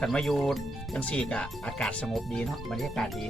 ขันมาอยู่จังสี่กะอากาศสงบดีเนาะบรรยากาศดี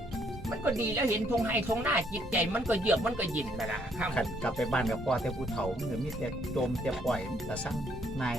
มันก็ดีแล้วเห็นทงไห้ทงหน้าจิตใจ มันก็เยือกมันก็ยินนะนะครับขันกลับไปบ้านกับพ่อแต่ผู้เฒ่ามันก็มีแต่โจมแต่ปล่อยแต่สั่งนาย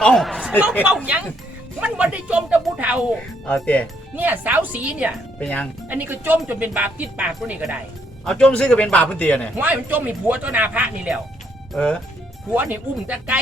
เอ้าต้องเป้าหยังมันบ่ได้จมแตะบูเทาเอาเตะเนี่ยสาวสีเนี่ย เป็นยัง อันนี้ก็จมจนเป็นบาปติดปากตัวนี้ก็ได้ เอาโจมซื้อก็เป็นบาปเพิ่นเตียเนี่ยห้อยมันจมมีผัวตัวหนาพระนี่แล้ว เออ ผัวนี่อุ้มแต่ไก่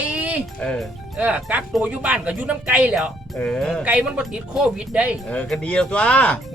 เออ เออกักตัวอยู่บ้านก็อยู่น้ำไก่แล้ว เออ ไก่มันบ่ติดโควิดได้เออก็ดีแล้วตัว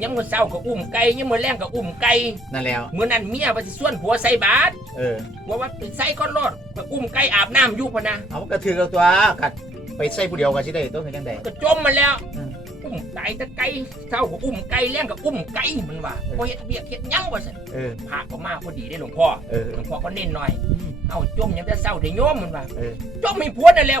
ยังมื้อเช้าก็อุ้มไก่ยังมื้อแรงก็อุ้มไก่นั่นแล้ว มื้อนั้นเมียว่าสิส่วนผัวใส่บาตรเออผัวว่าไปใส่ก้อนรถก็อุ้มไก่อาบน้ำอยู่พะนะเอาก็ถือแล้วตัวกัดไปใส่ผู้เดียวก็สิได้ตัวเป็นจังไดก็จมมาแล้ว อืม อุ้มไก่แต่ไก่เช้าก็อุ้มไก่แรงก็อุ้มไก่มันว่าเออบ่เฮ็ดเบียกเฮ็ดหยังว่าซั่นเออพระก็มาพอดีได้หลวงพ่อเออหลวงพ่อก็เน้นหน่อยอืมเอ้าจมยังแต่เศร้าแต่โยมมันว่าเออจมมีผัวนั่นแล้ว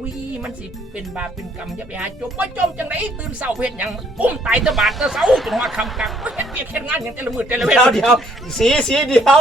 อุ้ยมันสิเป็นบาปเป็นกรรมอย่าไปหาจมว่าจมจังไดตื่นเศร้าเฮ็ดหยังอุ้มตายแตะบาดแตะเสาจนฮอดคำกลางบ่เฮ็ดเบียกเฮ็ดงานหยังแต่ละมื้อแต่ละเวเดี๋ยลาวเดี๋ยวสีสีเดียว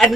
อัน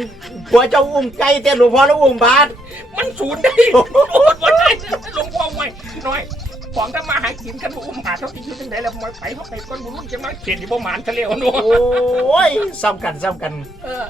ผัวเจ้าอุ้มไก่แต่หลวงพ่อแล้วอุ้มบาทมันสูญได้โอดบ่ได้หลวงพ่อไว้น้อยของถ้ามาหากินกันบ่อุ้มบาดเท่าที่อยู่จังไดแล้วมาไปเฮาไปก้นบุญจะมาเขียนที่บ่หมานทะเลเอาหนูโอ้ยซ้ำกันซ้ำกัน เออ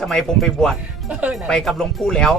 สมัยผมไปบวชเออนั่นไปกับหลวงปู่แล้ว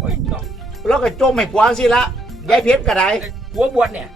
โอ้ยเนาะแล้วก็จมให้ผัวสิละยายเพชรก็ได้ผัวบวชเนี่ย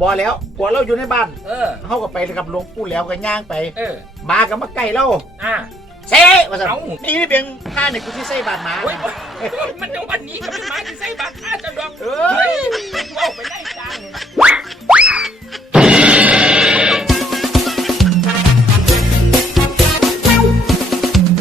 บอแล้วผัวเราอยู่ในบ้านเออเขาก็ไปกับหลวงปู่แล้วก็ย่างไปเออมากับมาไก่เราอ่า เซ่ว่าสั่นเอ้า นี่เพียงข้าเนี่ยกูที่ใส่บาทหมา โอ้ยมันต้องวันนี้กับเป็นหมาที่ใส่บาตรข้าจะดอกเอ้ย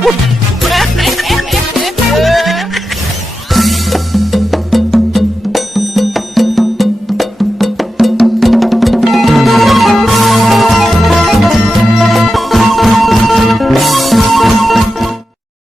Woo!